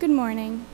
Good morning.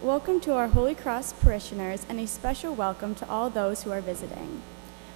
Welcome to our Holy Cross parishioners and a special welcome to all those who are visiting.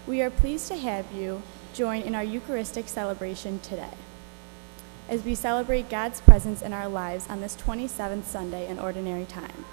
We are pleased to have you join in our Eucharistic celebration today as we celebrate God's presence in our lives on this 27th Sunday in Ordinary Time.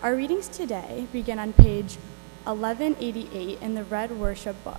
Our readings today begin on page 1188 in the Red Worship Book.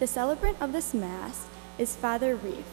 The celebrant of this Mass is Father Reif,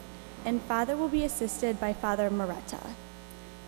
and Father will be assisted by Father Moretta.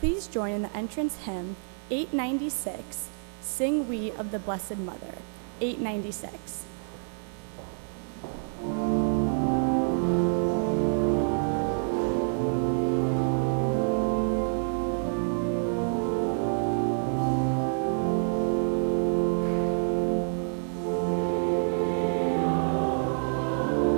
Please join in the entrance hymn 896, Sing We of the Blessed Mother, 896.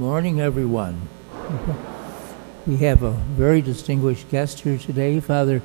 Morning, everyone. We have a very distinguished guest here today, Father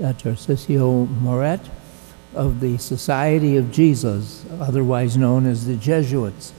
uh, Tarcisio Moret of the Society of Jesus, otherwise known as the Jesuits.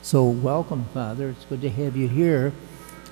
So, welcome, Father. It's good to have you here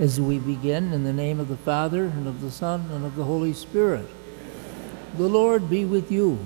as we begin in the name of the Father, and of the Son, and of the Holy Spirit. The Lord be with you.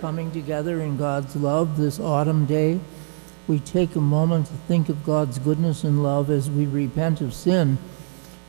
Coming together in God's love this autumn day we take a moment to think of God's goodness and love as we repent of sin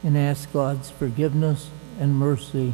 and ask God's forgiveness and mercy.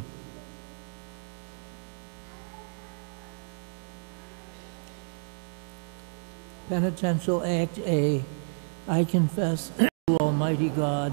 Penitential Act A I confess to Almighty God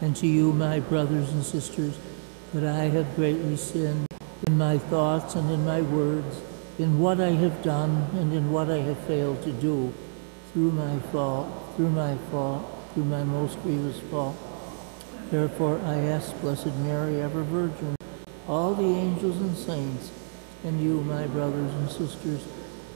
and to you, my brothers and sisters, that I have greatly sinned in my thoughts and in my words, in what I have done and in what I have failed to do through my fault, through my fault, through my most grievous fault. Therefore I ask Blessed Mary, ever Virgin, all the angels and saints, and you, my brothers and sisters,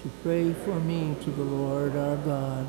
to pray for me to the Lord our God.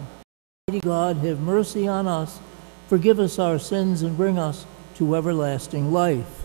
Mighty God, have mercy on us, forgive us our sins, and bring us to everlasting life.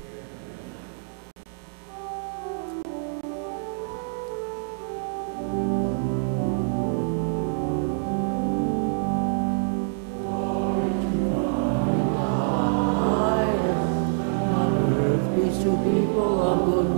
Good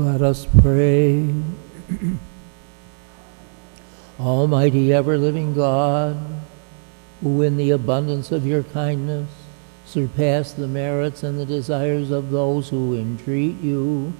Let us pray. Almighty ever living God, who in the abundance of your kindness surpass the merits and the desires of those who entreat you,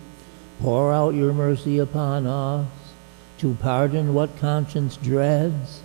pour out your mercy upon us to pardon what conscience dreads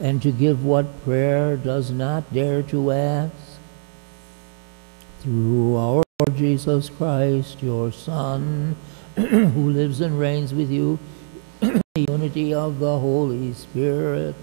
and to give what prayer does not dare to ask. Through our Lord Jesus Christ, your Son, who lives and reigns with you the unity of the Holy Spirit,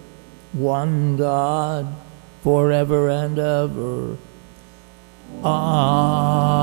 one God, forever and ever. Amen.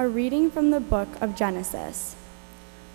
A reading from the book of Genesis.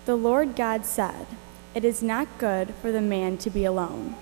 The Lord God said, It is not good for the man to be alone.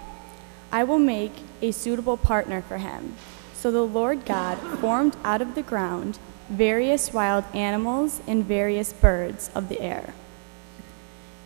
I will make a suitable partner for him. So the Lord God formed out of the ground various wild animals and various birds of the air.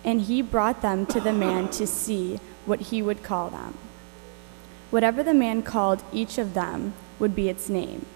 And he brought them to the man to see what he would call them. Whatever the man called each of them would be its name.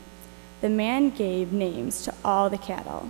The man gave names to all the cattle,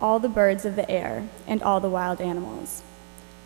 all the birds of the air, and all the wild animals.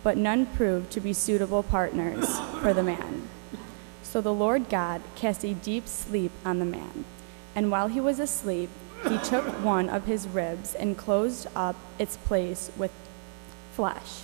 But none proved to be suitable partners for the man. So the Lord God cast a deep sleep on the man. And while he was asleep, he took one of his ribs and closed up its place with flesh.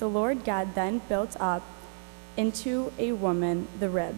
The Lord God then built up into a woman the rib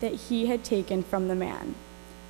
that he had taken from the man.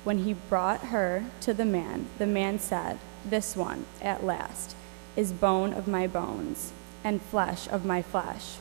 When he brought her to the man, the man said, This one, at last, is bone of my bones and flesh of my flesh.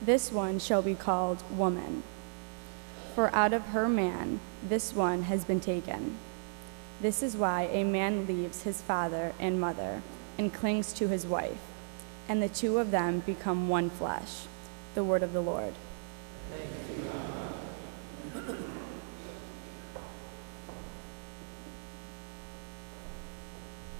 This one shall be called woman, for out of her man this one has been taken. This is why a man leaves his father and mother and clings to his wife, and the two of them become one flesh. The word of the Lord.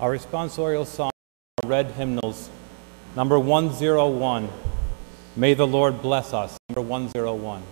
Our responsorial song, our red hymnals, number 101. May the Lord bless us, number 101.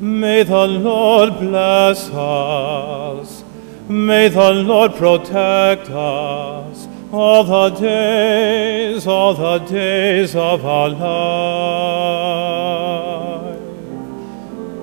May the Lord bless us. May the Lord protect us all the days, all the days of our life.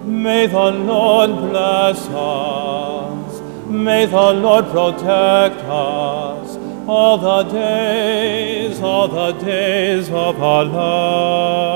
May the Lord bless us. May the Lord protect us all the days, all the days of our life.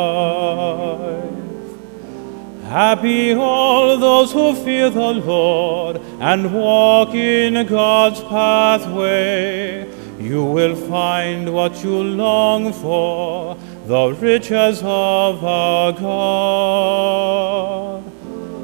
Happy all those who fear the Lord and walk in God's pathway. You will find what you long for, the riches of our God.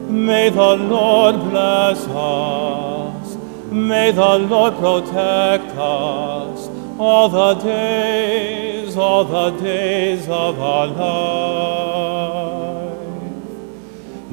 May the Lord bless us. May the Lord protect us all the days, all the days of our life.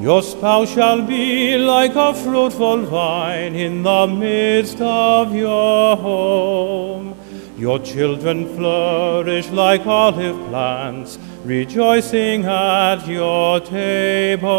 Your spouse shall be like a fruitful vine in the midst of your home. Your children flourish like olive plants, rejoicing at your table.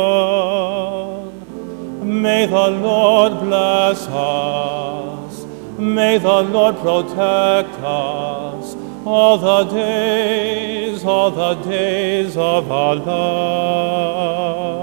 May the Lord bless us. May the Lord protect us all the days, all the days of our life.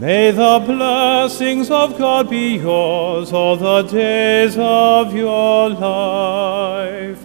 May the blessings of God be yours all the days of your life.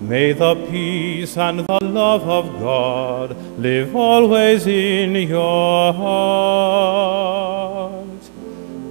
May the peace and the love of God live always in your heart.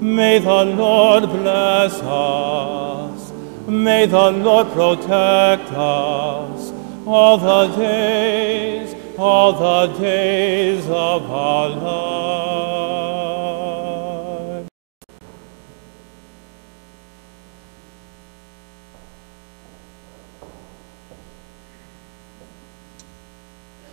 May the Lord bless us. May the Lord protect us all the days, all the days of our life.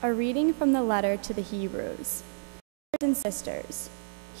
A reading from the letter to the Hebrews. Brothers and sisters,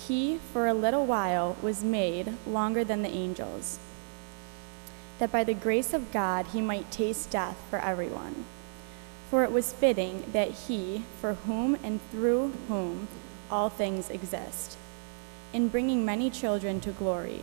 he for a little while was made longer than the angels, that by the grace of God he might taste death for everyone. For it was fitting that he, for whom and through whom all things exist, in bringing many children to glory,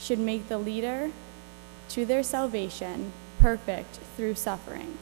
should make the leader to their salvation perfect through suffering.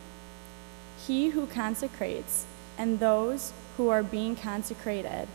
He who consecrates and those who are being consecrated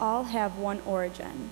all have one origin.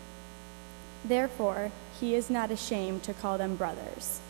Therefore, he is not ashamed to call them brothers.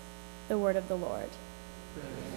The word of the Lord. Alleluia,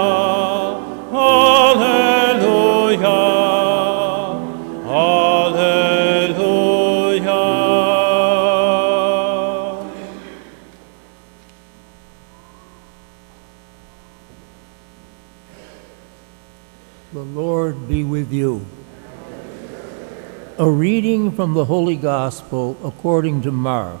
Gospel according to Mark.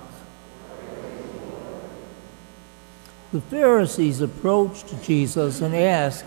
The Pharisees approached Jesus and asked,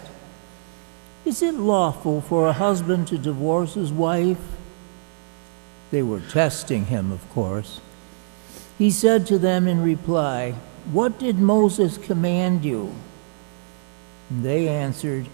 Is it lawful for a husband to divorce his wife? They were testing him, of course. He said to them in reply, What did Moses command you? They answered,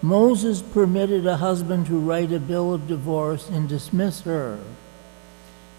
Moses permitted a husband to write a bill of divorce and dismiss her.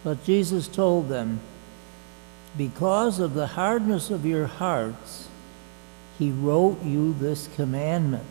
But Jesus told them, Because of the hardness of your hearts, he wrote you this commandment.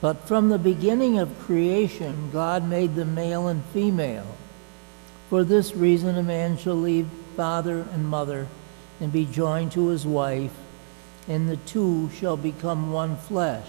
But from the beginning of creation, God made them male and female. For this reason, a man shall leave father and mother and be joined to his wife, and the two shall become one flesh.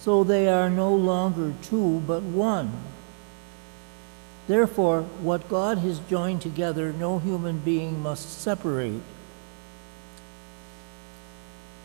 So they are no longer two, but one. Therefore, what God has joined together, no human being must separate.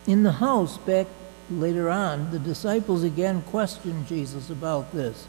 In the house, back later on, the disciples again questioned Jesus about this.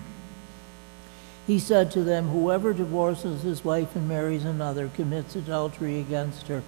he said to them, Whoever divorces his wife and marries another commits adultery against her.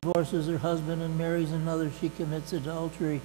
Divorces her husband and marries another, she commits adultery.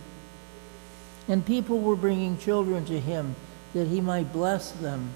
And people were bringing children to him that he might bless them.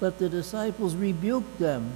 But the disciples rebuked them.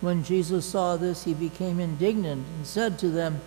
When Jesus saw this, he became indignant and said to them,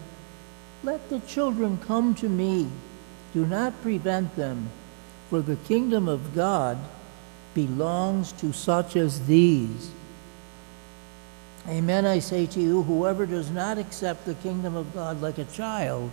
Let the children come to me. Do not prevent them, for the kingdom of God belongs to such as these. Amen, I say to you, whoever does not accept the kingdom of God like a child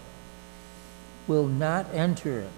will not enter it.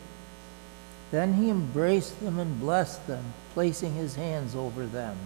Then he embraced them and blessed them, placing his hands over them.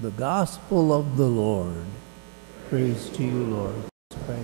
The gospel of the Lord. Praise to you, Lord. Praise.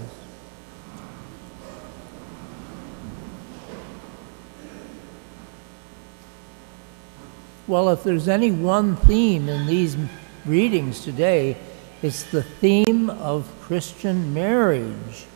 Well, if there's any one theme in these readings today, it's the theme of Christian marriage.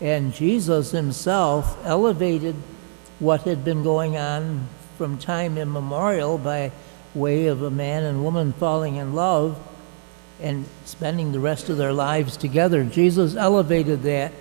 And Jesus himself elevated what had been going on from time immemorial by way of a man and woman falling in love and spending the rest of their lives together. Jesus elevated that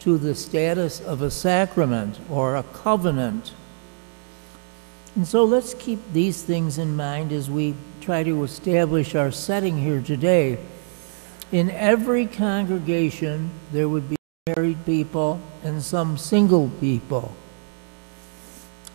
to the status of a sacrament or a covenant. And so let's keep these things in mind as we try to establish our setting here today. In every congregation, there would be married people and some single people.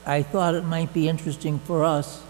I thought it might be interesting for us,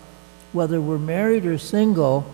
whether we're married or single,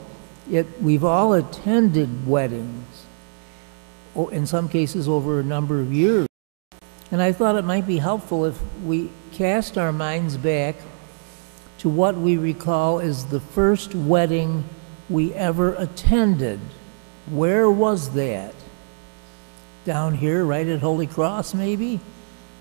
it, we've all attended weddings, in some cases over a number of years. And I thought it might be helpful if we cast our minds back to what we recall as the first wedding we ever attended. Where was that? Down here, right at Holy Cross, maybe?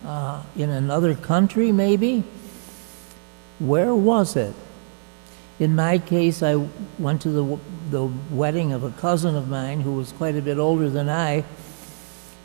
Uh, in another country, maybe? Where was it? In my case, I went to the, the wedding of a cousin of mine who was quite a bit older than I,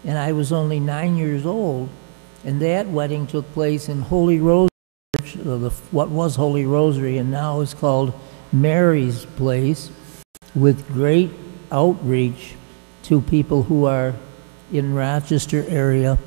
and I was only nine years old. And that wedding took place in Holy Church, the, what was Holy Rosary and now is called Mary's Place, with great outreach to people who are in Rochester area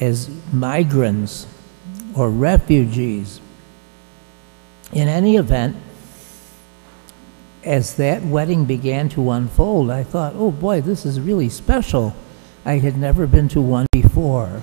as migrants or refugees. In any event, as that wedding began to unfold, I thought, oh boy, this is really special. I had never been to one before.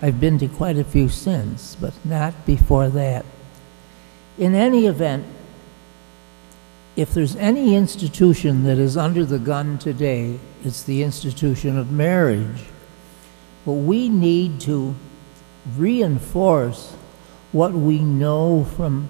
I've been to quite a few since, but not before that. In any event, if there's any institution that is under the gun today, it's the institution of marriage. But we need to reinforce what we know from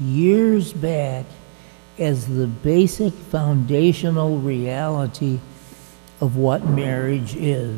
years back as the basic foundational reality of what marriage is.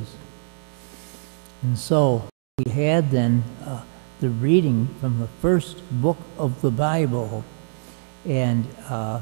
And so we had then uh, the reading from the first book of the Bible and uh,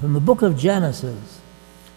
from the book of Genesis.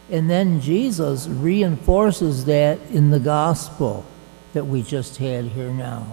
And then Jesus reinforces that in the gospel that we just had here now.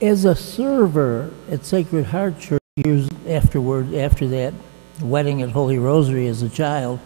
As a server at Sacred Heart Church years afterward, after that wedding at Holy Rosary as a child,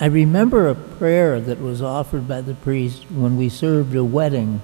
I remember a prayer that was offered by the priest when we served a wedding.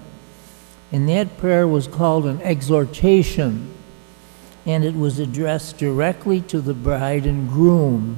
And that prayer was called an exhortation and it was addressed directly to the bride and groom.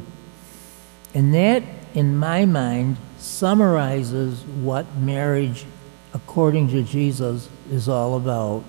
And that, in my mind, summarizes what marriage, according to Jesus, is all about.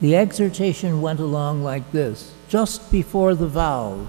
The exhortation went along like this just before the vows.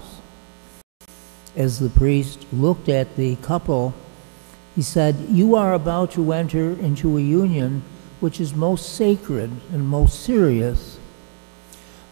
As the priest looked at the couple, he said, You are about to enter into a union which is most sacred and most serious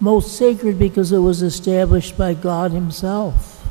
most sacred because it was established by God Himself,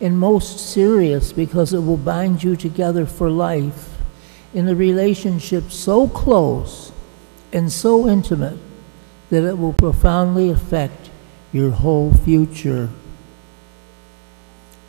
and most serious because it will bind you together for life in a relationship so close and so intimate that it will profoundly affect your whole future.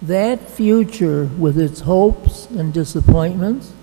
That future, with its hopes and disappointments,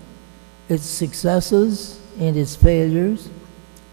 its successes and its failures,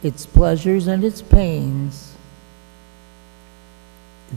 its pleasures and its pains,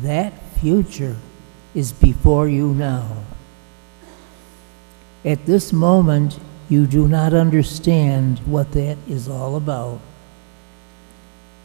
that future is before you now. At this moment, you do not understand what that is all about.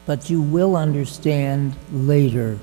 but you will understand later.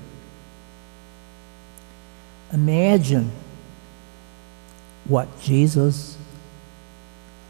Imagine what Jesus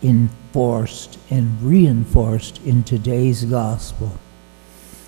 enforced and reinforced in today's gospel.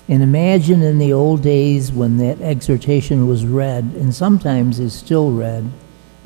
And imagine in the old days when that exhortation was read, and sometimes is still read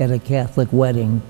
at a Catholic wedding.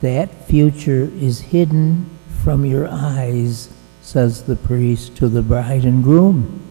That future is hidden from your eyes, says the priest to the bride and groom.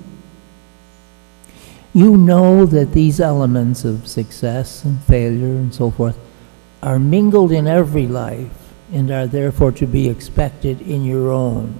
You know that these elements of success and failure and so forth are mingled in every life and are therefore to be expected in your own.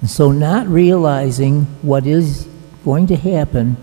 And so, not realizing what is going to happen,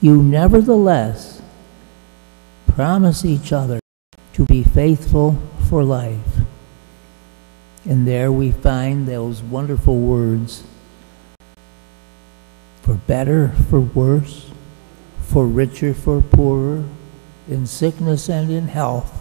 you nevertheless promise each other to be faithful for life. And there we find those wonderful words for better, for worse, for richer, for poorer, in sickness and in health,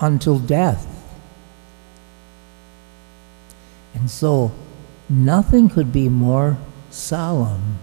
until death. And so, nothing could be more solemn,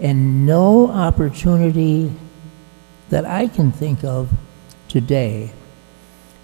and no opportunity that I can think of today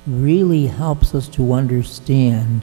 really helps us to understand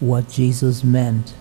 what Jesus meant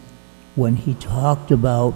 when he talked about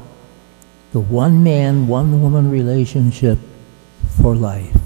the one man, one woman relationship for life.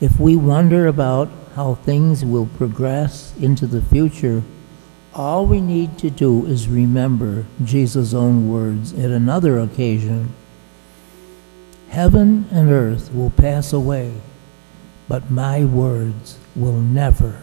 If we wonder about how things will progress into the future, all we need to do is remember Jesus' own words at another occasion. Heaven and earth will pass away, but my words will never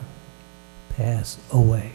pass away.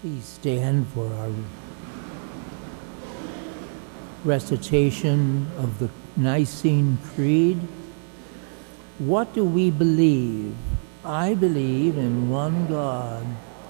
Please stand for our recitation of the Nicene Creed. What do we believe? I believe in one God,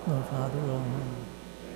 the Father Almighty,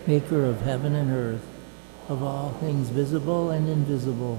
maker of heaven and earth, of all things visible and invisible.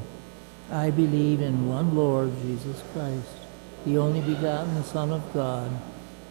I believe in one Lord Jesus Christ, the only begotten Son of God,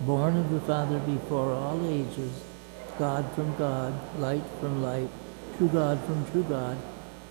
born of the Father before all ages God from God, light from light, true God from true God,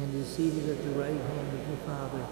and is seated at the right hand of the Father.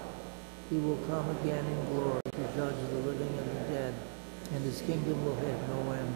He will come again in glory to judge the living and the dead, and his kingdom will have no end.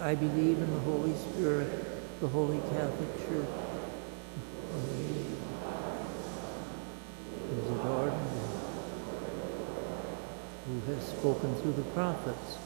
I believe in the Holy Spirit, the Holy Catholic Church, is adored who has spoken through the prophets.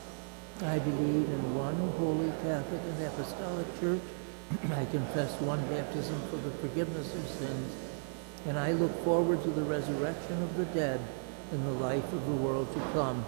I believe in one holy Catholic and Apostolic Church. I confess one baptism for the forgiveness of sins, and I look forward to the resurrection of the dead and the life of the world to come.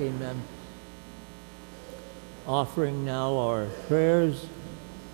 Amen. Offering now our prayers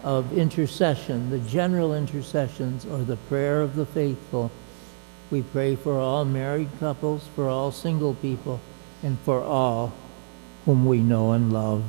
of intercession, the general intercessions or the prayer of the faithful. We pray for all married couples, for all single people, and for all whom we know and love.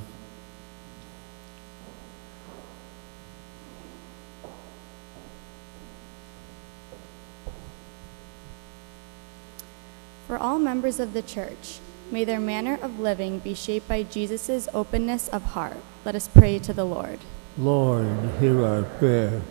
For all members of the church, may their manner of living be shaped by Jesus' openness of heart. Let us pray to the Lord. Lord, hear our prayer.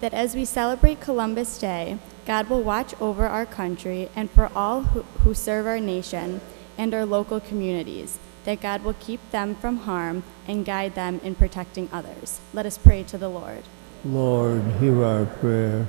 That as we celebrate Columbus Day, God will watch over our country and for all who, who serve our nation and our local communities that God will keep them from harm and guide them in protecting others. Let us pray to the Lord. Lord, hear our prayer.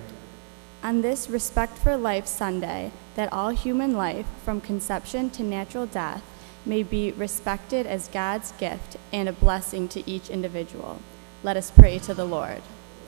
On this Respect for Life Sunday, that all human life, from conception to natural death, may be respected as God's gift and a blessing to each individual. Let us pray to the Lord.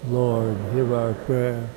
Lord, hear our prayer.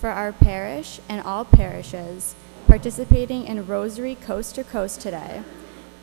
For our parish and all parishes participating in Rosary Coast to Coast today,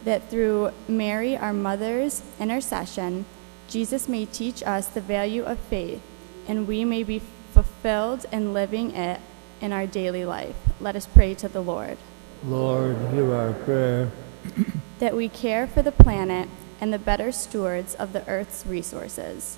that through Mary, our mother's intercession, Jesus may teach us the value of faith and we may be fulfilled in living it in our daily life. Let us pray to the Lord. Lord, hear our prayer. That we care for the planet and the better stewards of the earth's resources.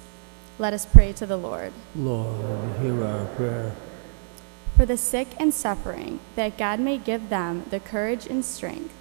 Let us pray to the Lord. Lord, hear our prayer. For the sick and suffering, that God may give them the courage and strength,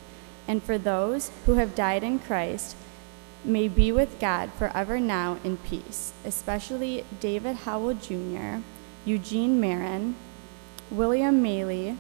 and for those who have died in Christ, may be with God forever now in peace, especially David Howell Jr., Eugene Marin, William Maley,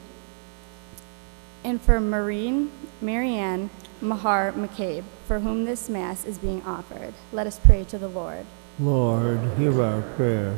and for Marine, Marianne Mahar McCabe, for whom this Mass is being offered. Let us pray to the Lord. Lord, hear our prayer.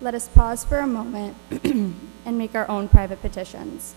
Let us pause for a moment and make our own private petitions.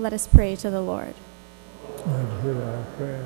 Let us pray to the Lord. Lord, hear our prayer.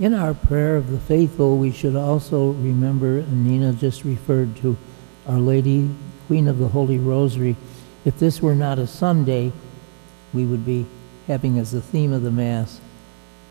In our prayer of the faithful, we should also remember, and Nina just referred to Our Lady, Queen of the Holy Rosary. If this were not a Sunday, we would be having as the theme of the Mass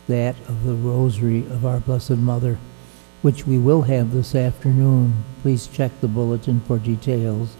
that of the Rosary of our Blessed Mother, which we will have this afternoon. Please check the bulletin for details.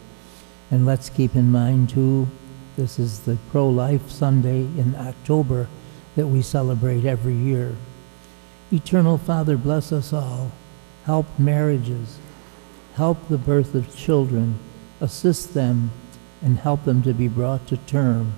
And let's keep in mind, too, this is the pro life Sunday in October that we celebrate every year. Eternal Father, bless us all. Help marriages. Help the birth of children. Assist them and help them to be brought to term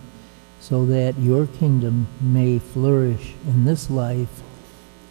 so that your kingdom may flourish in this life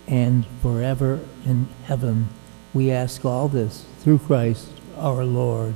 and forever in heaven. We ask all this through Christ our Lord.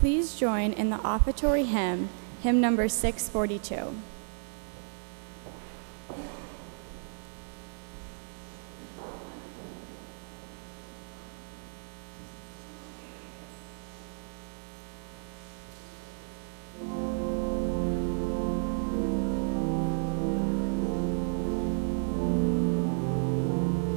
Please join in the offertory hymn, hymn number 642.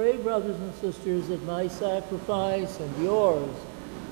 Pray, brothers and sisters, that my sacrifice and yours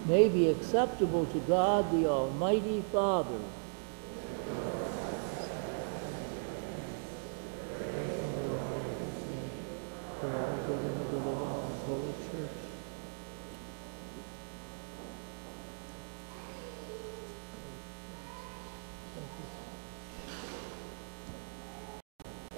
may be acceptable to God the Almighty Father.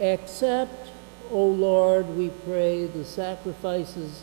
Accept, O Lord, we pray, the sacrifices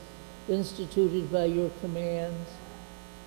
instituted by your commands,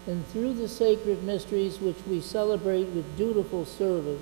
and through the sacred mysteries which we celebrate with dutiful service,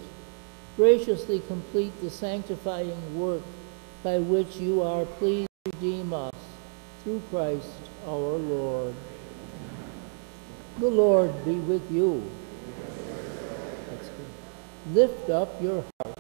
graciously complete the sanctifying work by which you are pleased to redeem us through Christ our Lord. The Lord be with you. Lift up your hearts.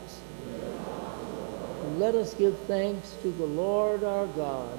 Let us give thanks to the Lord our God.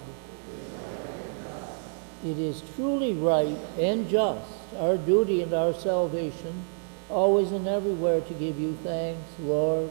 It is truly right and just, our duty and our salvation, always and everywhere to give you thanks, Lord,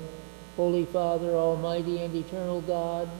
Holy Father, Almighty and eternal God,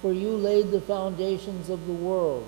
for you laid the foundations of the world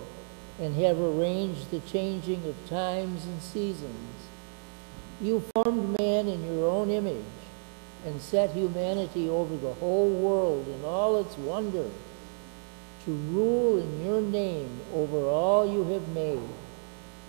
and have arranged the changing of times and seasons. You formed man in your own image and set humanity over the whole world in all its wonder to rule in your name over all you have made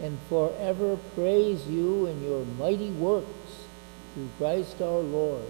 and forever praise you in your mighty works through Christ our Lord.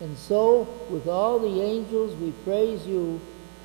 And so, with all the angels, we praise you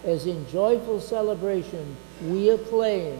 as in joyful celebration we acclaim.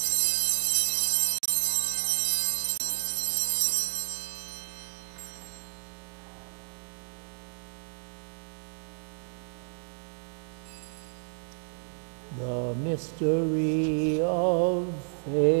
Mystery of faith.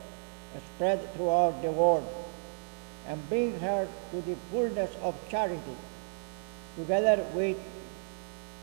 spread throughout the world and bring her to the fullness of charity, together with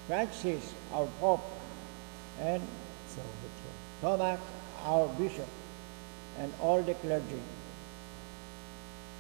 Francis, our Pope, and Thomas, our Bishop, and all the clergy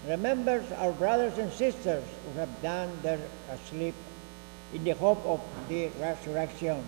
remembers our brothers and sisters who have done their asleep in the hope of the resurrection,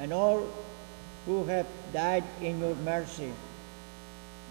and all who have died in your mercy.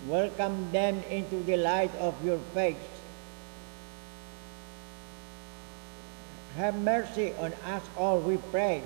Welcome them into the light of your face. Have mercy on us all, we pray,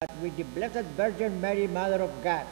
that with the Blessed Virgin Mary, Mother of God,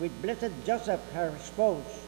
with Blessed Joseph, her spouse,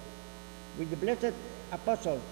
with the blessed apostles,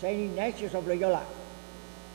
Saint Ignatius of Loyola,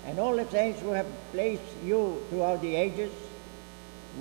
and all the saints who have placed you throughout the ages,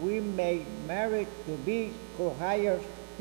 we may merit to be co-heirs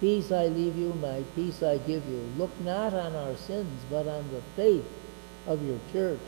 Peace I leave you, my peace I give you. Look not on our sins, but on the faith of your church.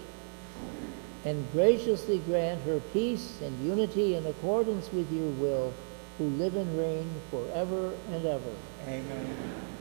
And graciously grant her peace and unity in accordance with your will, who live and reign forever and ever. Amen.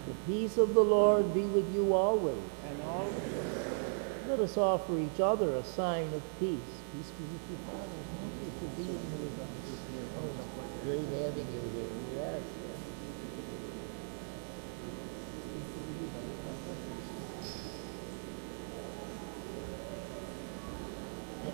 The peace of the Lord be with you always. And always. Let us offer each other a sign of peace. Peace be with you, fathers. Thank you for being with us. Great having you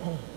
Oh.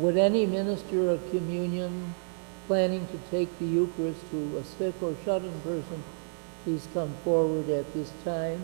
Would any minister of communion planning to take the Eucharist to a sick or shut-in person please come forward at this time?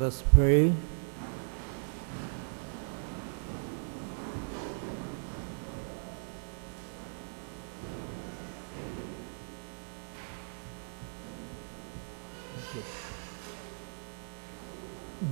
Let us pray.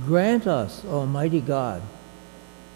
Grant us, Almighty God,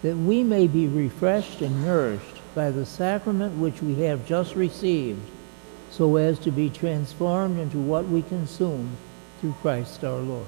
that we may be refreshed and nourished by the sacrament which we have just received, so as to be transformed into what we consume through Christ our Lord.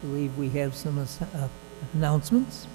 I believe we have some uh, announcements.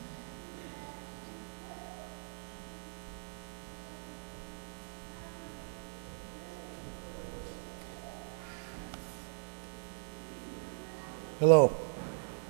Hello,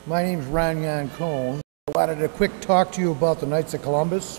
my name is Ron Jan Cohn. I wanted to quick talk to you about the Knights of Columbus.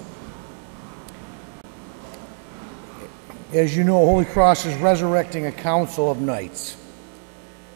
As you know, Holy Cross is resurrecting a council of knights.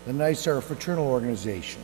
The Knights are a fraternal organization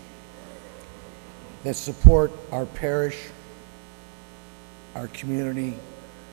that support our parish, our community,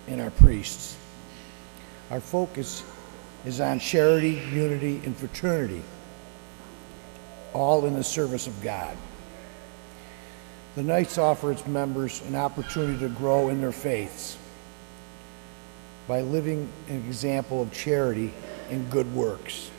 and our priests. Our focus is on charity, unity, and fraternity all in the service of God. The Knights offer its members an opportunity to grow in their faiths by living an example of charity and good works.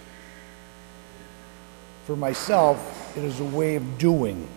For myself, it is a way of doing,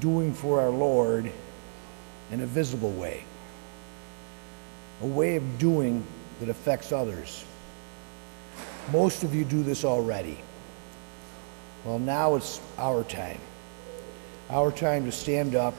doing for our Lord in a visible way, a way of doing that affects others. Most of you do this already. Well, now it's our time. Our time to stand up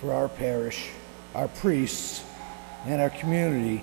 for our parish, our priests, and our community.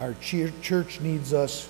Our church needs us,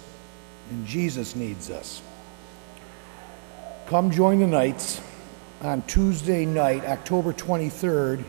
and Jesus needs us. Come join the Knights on Tuesday night, October 23rd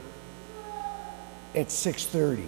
at 6:30.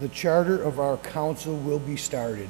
The charter of our council will be started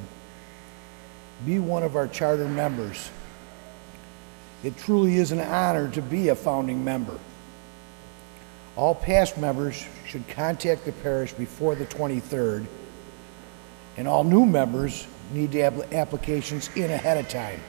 be one of our charter members. It truly is an honor to be a founding member. All past members should contact the parish before the 23rd, and all new members need to have applications in ahead of time.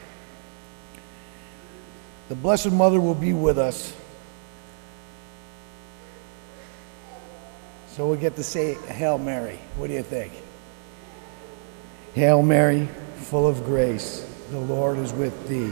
The Blessed Mother will be with us. So we get to say Hail Mary. What do you think? Hail Mary, full of grace, the Lord is with thee.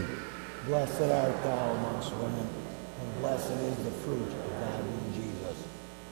Blessed art thou amongst women, and blessed is the fruit of thy womb, Jesus.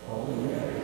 Holy Mary,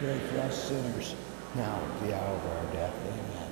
pray for us sinners, now at the hour of our death. Amen.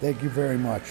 Thank you very much.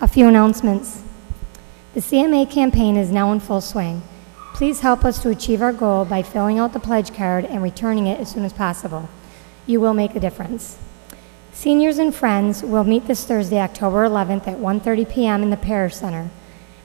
A few announcements. The CMA campaign is now in full swing. Please help us to achieve our goal by filling out the pledge card and returning it as soon as possible. You will make a difference. Seniors and friends will meet this Thursday, October 11th at 1:30 p.m. in the Parish Center.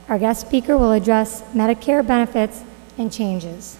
Our guest speaker will address Medicare benefits and changes.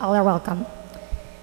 All are welcome.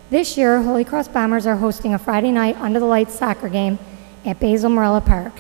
This year, Holy Cross Bombers are hosting a Friday night under the lights soccer game at Basil Marella Park.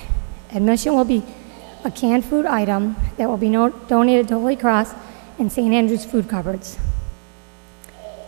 Admission will be a canned food item that will be no- donated to Holy Cross and St. Andrew's food cupboards.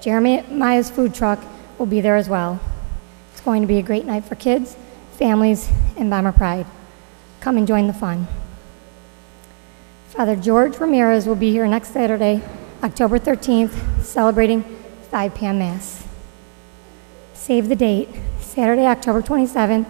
Jeremiah's food truck will be there as well. It's going to be a great night for kids, families, and Bomber Pride. Come and join the fun. Father George Ramirez will be here next Saturday, October 13th, celebrating 5 p.m. Mass. Save the date. Saturday, October 27th,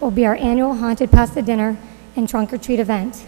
will be our annual Haunted Pasta Dinner and Trunk or Treat event.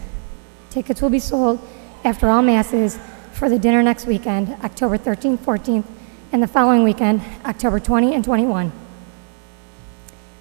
Tickets will be sold after all Masses for the dinner next weekend, October 13th, 14th, and the following weekend, October 20 and 21.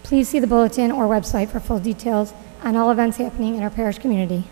Please see the bulletin or website for full details on all events happening in our parish community.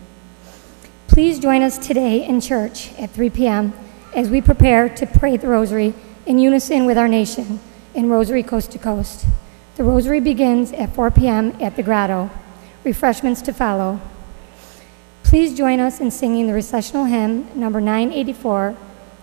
Please join us today in church at 3 p.m. as we prepare to pray the rosary in unison with our nation in Rosary Coast to Coast. The rosary begins at 4 p.m. at the Grotto. Refreshments to follow. Please join us in singing the recessional hymn number 984,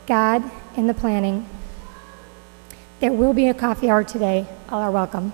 God in the Planning. There will be a coffee hour today. All are welcome.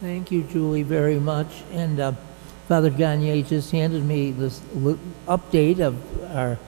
Thank you, Julie, very much. And uh, Father Gagne just handed me this update of our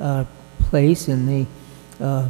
uh, place in the uh,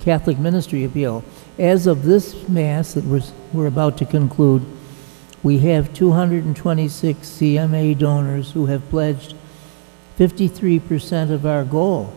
Catholic Ministry Appeal. As of this Mass that we're, we're about to conclude, we have 226 CMA donors who have pledged 53% of our goal.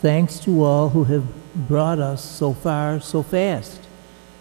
Thanks to all who have brought us so far so fast.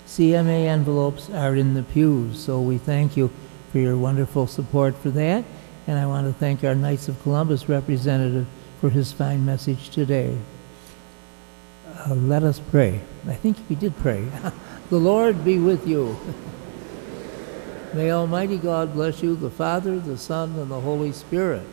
CMA envelopes are in the pews, so we thank you for your wonderful support for that. And I want to thank our Knights of Columbus representative for his fine message today. Uh, let us pray. I think we did pray. the Lord be with you. May Almighty God bless you, the Father, the Son, and the Holy Spirit.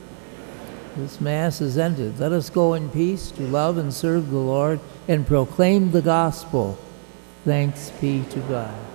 This Mass is ended. Let us go in peace to love and serve the Lord and proclaim the gospel. Thanks be to God.